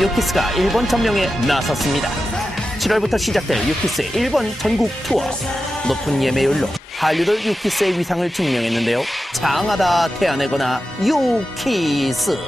유키스가 일본 점령에 나섰습니다. 7월부터 시작될 유키스의 일본 전국 투어. 높은 예매율로 한류들 유키스의 위상을 증명했는데요. 장하다 태어내거나 유키스.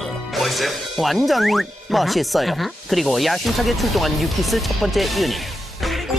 완전 멋있어요. 그리고 야심차게 출동한 유키스 첫 번째 유닛.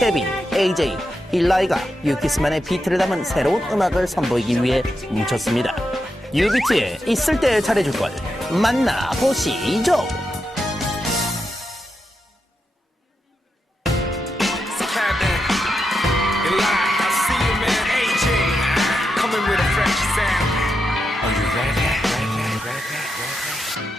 케빈, AJ, 일라이가 유키스만의 비트를 담은 새로운 음악을 선보이기 위해 뭉쳤습니다. 유비트의 있을 때 잘해줄 걸 만나보시죠.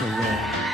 Ready. 도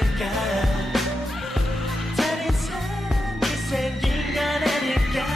있을까 다른 사람이 생긴 건 아닐까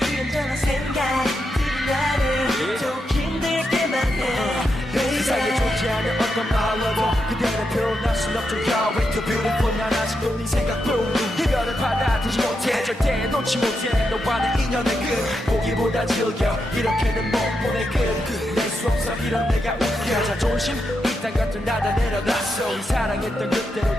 이런저런 생각들이 나를 좀 힘들게만 해 세상에 baby 존재 않는 어떤 말로도 그대를 표현할 순 없죠 You're way too beautiful 난 아직도 네 생각뿐 이별을 받아들이지 못해 절대 놓지 못해 너와 내 인연의 끝 보기보다 즐겨 이렇게는 못 보내 끝낼수 없어 이런 내가 웃겨. 자존심 이딴 것들 나다 내려놨어. 이 사랑했던 그때로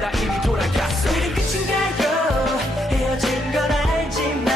나 이미 돌아갔어. 우리 끝인가요. 헤어진 건 알지만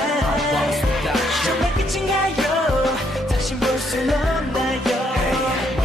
정말 끝인가요. 다시 볼순 없나요?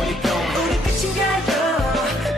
우리 끝인가요.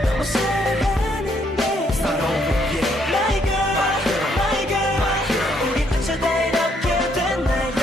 너무 사랑하는데 My girl, my girl. 우리 어쩌다 이렇게 됐나요?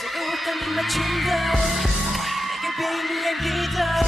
뜨거웠던 이 맞춤도 내게 베인 향기도 아직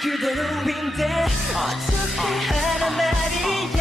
그대로인데 어떻게 하란 말이야.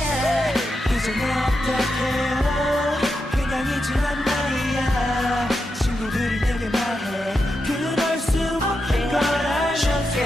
나 어떡해요? 그냥 잊으란 말이야. 친구들이 내게 말해. 그럴 수 없는 걸 알면서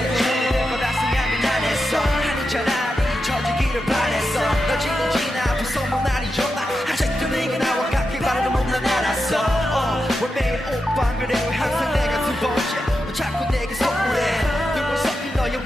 거다 생각은 안 했어 하는 차라리 쳐지기를 바랬어. 너 지금 지나 소문 날이 좋나 아직도 네가 나와 같길 바라는 몸난 알았어. 어, 왜 매일 오빠 그래? 왜 항상 내가 두 번째. 왜 자꾸 내게 너의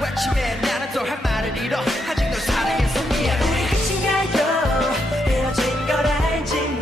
외침에 나는 또 할 말을 잃어 아직 널 사랑해서 미안해 우리 끝인가요. 헤어진 걸 알지만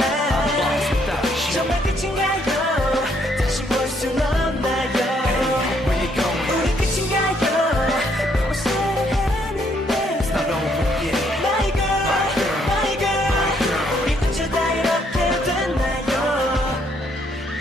정말 끝인가요. 다시 볼 순 없나요? 우리 끝인가요. 너무 사랑하는데 My girl, my girl. 우리 어쩌다 이렇게 됐나요.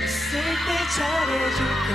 있을 때 잘해줄까?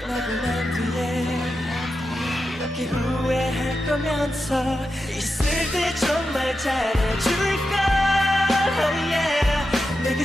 떠나고 난 뒤에 이렇게 후회할 거면서 있을 때 정말 잘해줄까 oh yeah. 내게